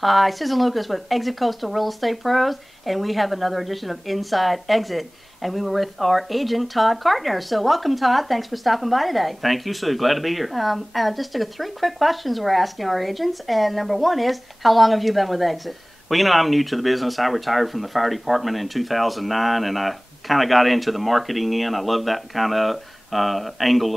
Hi, Susan Lucas with Exit Coastal Real Estate Pros, and we have another edition of Inside Exit. And we were with our agent, Todd Cartner. So welcome, Todd. Thanks for stopping by today. Thank you, Sue. Glad to be here. Um, uh, just uh, three quick questions we're asking our agents. And number one is, how long have you been with Exit? Well, you know, I'm new to the business. I retired from the fire department in 2009, and I kind of got into the marketing end. I love that kind of uh, angle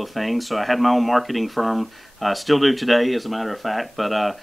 of things. So I had my own marketing firm. Uh, still do today, as a matter of fact. But uh,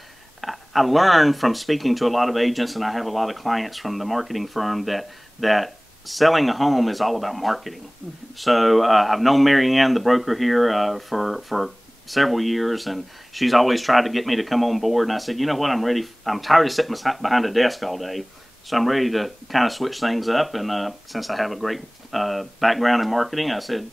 I learned from speaking to a lot of agents, and I have a lot of clients from the marketing firm that that selling a home is all about marketing. Mm -hmm. So uh, I've known Marianne, the broker here, uh, for for several years, and she's always tried to get me to come on board. And I said, you know what, I'm ready. I'm tired of sitting behind a desk all day, so I'm ready to kind of switch things up. And uh, since I have a great uh, background in marketing, I said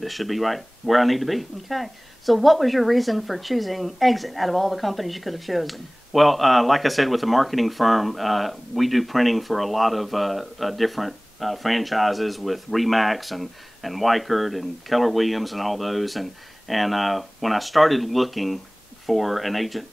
this should be right where I need to be. Okay. So what was your reason for choosing Exit out of all the companies you could have chosen? Well, uh, like I said, with the marketing firm, uh, we do printing for a lot of uh, uh different uh, franchises with Remax and and Weichert and Keller Williams and all those. And and uh, when I started looking for an agent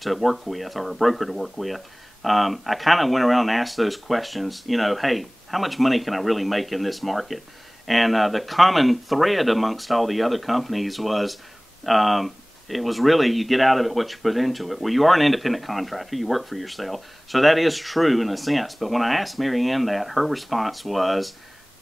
to work with or a broker to work with, um, I kind of went around and asked those questions. You know, hey, how much money can I really make in this market? And the common thread amongst all the other companies was um, it was really you get out of it what you put into it. Well, you are an independent contractor, you work for yourself, so that is true in a sense. But when I asked Marianne that, her response was,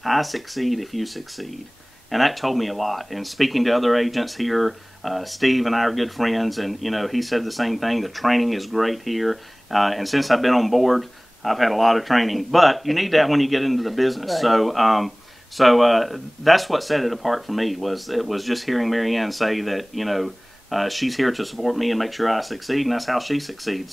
I succeed if you succeed. And that told me a lot. And speaking to other agents here, uh, Steve and I are good friends, and you know he said the same thing. The training is great here, uh, and since I've been on board, I've had a lot of training. But you need that when you get into the business. Right. So, um, so uh, that's what set it apart for me. Was it was just hearing Marianne say that you know uh, she's here to support me and make sure I succeed, and that's how she succeeds.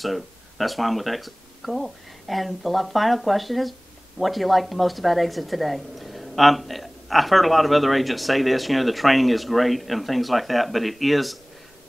So that's why I'm with Exit. Cool. And the final question is, what do you like most about Exit today? Um, I've heard a lot of other agents say this. You know, the training is great and things like that, but it is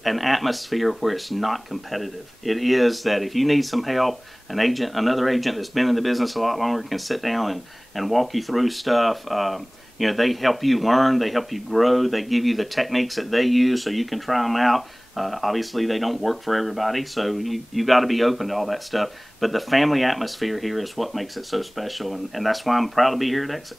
an atmosphere where it's not competitive. It is that if you need some help, an agent, another agent that's been in the business a lot longer can sit down and, and walk you through stuff. Um, you know, they help you learn, they help you grow, they give you the techniques that they use so you can try them out. Uh, obviously, they don't work for everybody, so you you got to be open to all that stuff. But the family atmosphere here is what makes it so special, and, and that's why I'm proud to be here at Exit.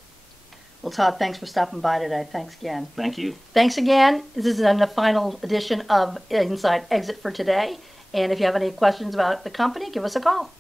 Well, Todd, thanks for stopping by today. Thanks again. Thank you. Thanks again. This is the final edition of Inside Exit for today. And if you have any questions about the company, give us a call.